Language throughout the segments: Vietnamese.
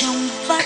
trong vắt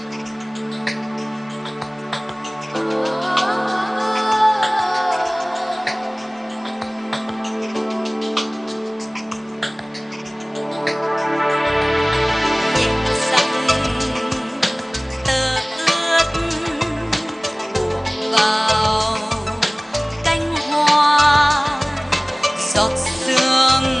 sương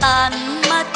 tan mất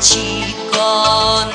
chỉ còn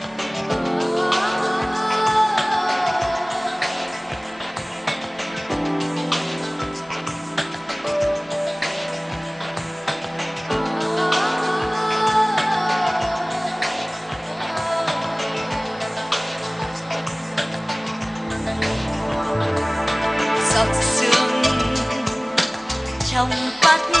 trong vắt ngủ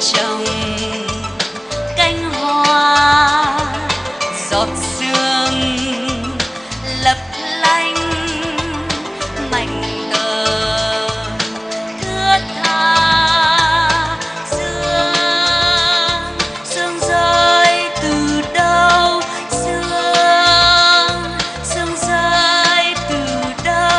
trong cánh hoa giọt sương